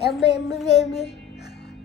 เอ็มเอ็มเอ็ม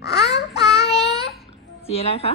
อ้าวไปสีอะไรคะ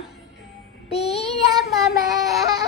ปีเดินมาแม่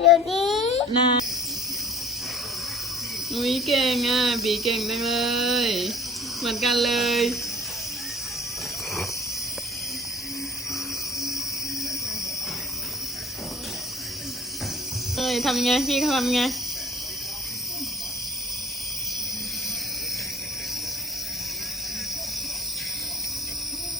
เดี๋ยวนี้นาอุ้ยเก่งอะ บีเก่งจังเลย เหมือนกันเลย เอ้ยทำยังไง พี่เขาทำยังไง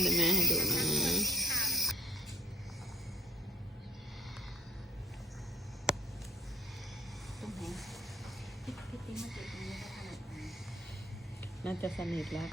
เดี๋ยว นะเดี๋ยวแม่ให้ดูนะน่าจะสนิทแล้ว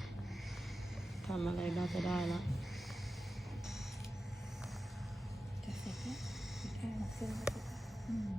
ทำอะไรน่าจะได้แล้วจะเสร็จแล้วอีกแค่หกเส้นก็เสร็จแล้วอืม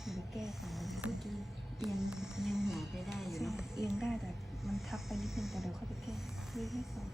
เดี๋ยวแก้ของเมื่อกี้เอียงยังหัวไปได้อยู่ใช่เนาะเอียงได้แต่มันทับไปนิดนึงแต่เดี๋ยวเข้าไปแก้นี่ให้สอง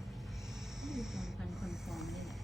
มีความพันคนฟอร์มนี่แหละ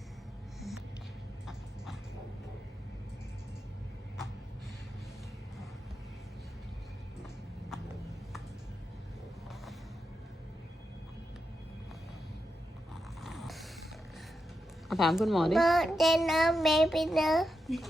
ถามคุณหมอดิเมื่อเดนเนอร์เบบี้เนอร์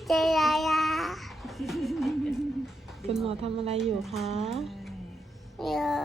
เจยายาคุณหมอทำอะไรอยู่คะ เยอะเนอะจะ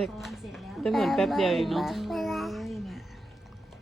แต่ครเสร็จแล้วแต่เหมือนแป๊บเดียวเองเนาะเวลา เลยเนี่ย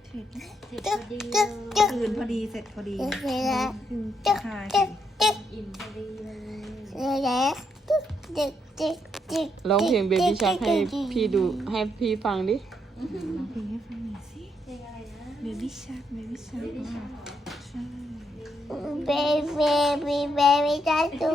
เสร็จเสร็จพอดีเลจึ๊ยกจึ๊กตื่นพอดีเสร็จพอดีเวลาอืมจึ๊กค่ะจึ๊กจึ๊กอิ่มพอดีเลยเวลาจึ๊กจึ๊กจึ๊กจึ๊กร้องเพลง Baby Shark ให้พี่ดูให้พี่ฟังดิร้องเพลงให้ฟังหน่อยสิ เพลงอะไรนะเบบี้ชาร์กเบบี้ชาร์กใช่เบบี้เบบี้เบบี้จัตุ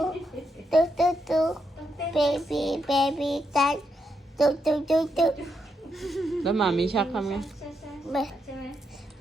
ตุตุตุเบบี้ เบบี้จัตุตุตุตุแล้วหมามีชักทำไงแม่ใช่ไหม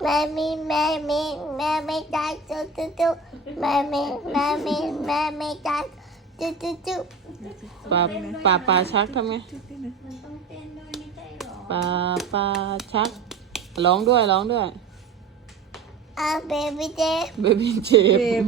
แม่มีแม่มีแม่ไม่จัตุตุตุแม่มีแม่มีแม่ไม่จัตุตุตุปลาปลาปลาชักทำไงจุดที่นะมันต้องเต้นด้วยไม่ใช่หรอปลาปลาชักร้องด้วยร้องด้วยอะเบบี้เจเบบี้เจ็บเจ็บ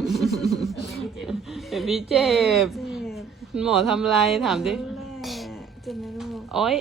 เบบี้เจ็บเจ็บคุณหมอทำอะไรถามดิแม่เจ็บไหมลูก โอ้ย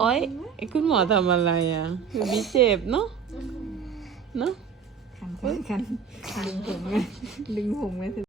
โอ้ยไอ้คุณหมอทำอะไรอะเบบี้เจ็บเนาะเนาะคันขันขันดึงผมไงดึงผมไง